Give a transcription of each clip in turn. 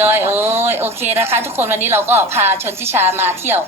จอยโอ้ยโอเคนะคะ ทุกคนวันนี้เราก็พาชนทิชามาเที่ยว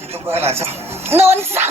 ยูทูบเบอร์หลายช่องโนนสัง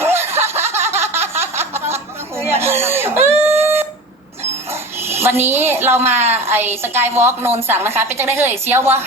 วันนี้เรามาไอ้สกายวอล์กโนนสังนะคะ เป็นจังได้เฮ้ยเชียววะ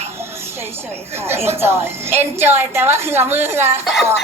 เฉยๆค่ะ enjoy เอนจอยแต่ว่าเหงือมือเหงือออก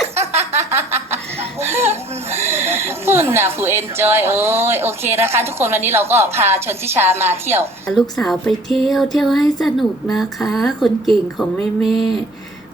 พุ่นน่ะผู้เอนจอยโอ้ยโอเคนะคะ ทุกคนวันนี้เราก็พาชนทิชามาเที่ยว ลูกสาวไปเที่ยวเที่ยวให้สนุกนะคะ คนเก่งของแม่แม่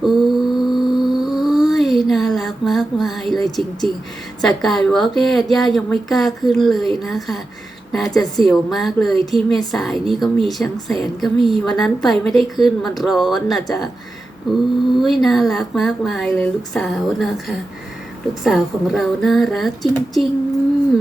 อุ้ยน่ารักมากมายเลยจริงๆสกายวอล์กเนี่ยย่ายังไม่กล้าขึ้นเลยนะคะ น่าจะเสียวมากเลยที่แม่สายนี่ก็มีช้างแสนก็มีวันนั้นไปไม่ได้ขึ้นมันร้อนนะจ๊ะอุ้ยน่ารักมากมายเลยลูกสาวนะคะ ลูกสาวของเราน่ารักจริง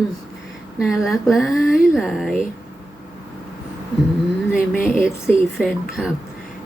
ๆ น่ารักหลายหลายๆในแม่เอฟซีแฟนคลับ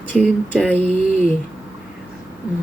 ชื่นใจอื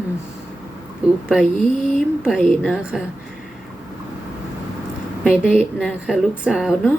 มดูไปยิ้มไปนะคะ ไม่ได้นะคะ ลูกสาวเนาะ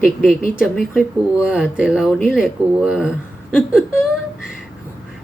เด็กๆนี่จะไม่ค่อยกลัว แต่เรานี่แหละกลัว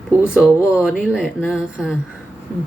ผู้สวนี่แหละนะคะอืม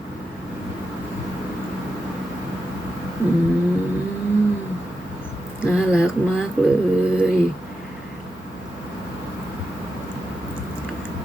น่ารักมากเลย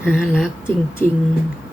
น่ารักจริง ๆ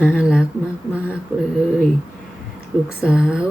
น่ารักมาก ๆ เลย ลูกสาว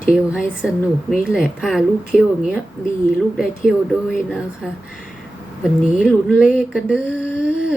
เที่ยวให้สนุกนี่แหละพาลูกเที่ยวอย่างเงี้ย ดีลูกได้เที่ยวด้วยนะคะ วันนี้ลุ้นเลขกันเด้อ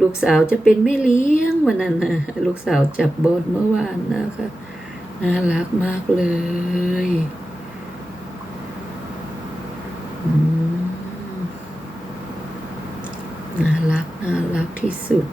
ลูกสาวจะเป็นแม่เลี้ยงวันนั้นนะลูกสาวจับบอลเมื่อวานนะคะน่ารักมากเลยน่ารักน่ารักที่สุด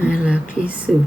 น่ารักที่สุด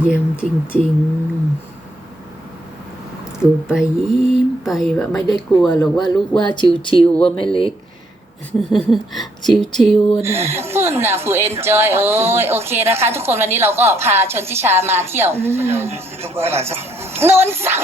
เยี่ยมจริง ๆ ดูไปยิ้มไปว่าไม่ได้กลัวหรอกว่าลูกว่าชิวๆว่าไม่เล็ก ชิวๆนะพุ่นน่ะผู้เอนจอยโอ้ยโอเคนะคะ ทุกคนวันนี้เราก็พาชนทิชามาเที่ยวยูทูบเบอร์หลายช่องโนนสัง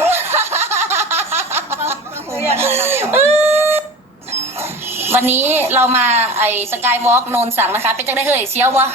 วันนี้เรามาไอ้สกายวอล์กโนนสังนะคะ เป็นจังได้เฮ้ยเชียววะ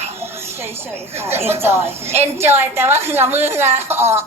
เฉยๆค่ะ enjoy เอนจอยแต่ว่าเหงือมือเหงือออก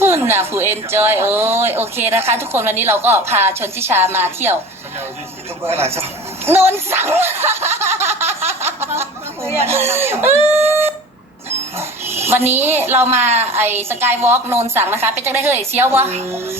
พุ่นน่ะผู้เอนจอยโอ้ยโอเคนะคะ ทุกคนวันนี้เราก็พาชนทิชามาเที่ยวยูทูบเบอร์หลายช่องโนนสัง วันนี้เรามาไอ้สกายวอล์กโนนสังนะคะ เป็นจังได้เฮ้ยเชียววะ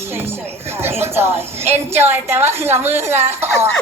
เฉยๆค่ะ enjoy เอนจอยแต่ว่าเหงือมือเหงือออก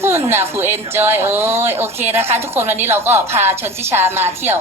พุ่นน่ะผู้เอนจอยโอ้ยโอเคนะคะ ทุกคนวันนี้เราก็พาชนทิชามาเที่ยว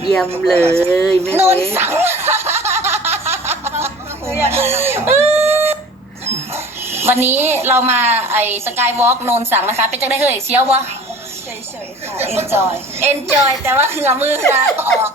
เยี่ยมเลยแม่โนนเล็กสังวันนี้เรามาไอ้สกายวอล์กโนนสังนะคะ เป็นจังได้เฮ้ยเชียววะ เฉยๆค่ะ enjoy เอนจอยแต่ว่าเหงือมือเหงือออก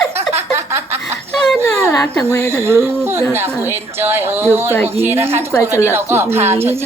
น่ารักทั้งแม่ทั้งลูกพุ่นนะน่ะคะผู้เอนจอยโอ้อยู่ยไปโอเคนะคะทุกคนวันนี้เราก็พาชนทิ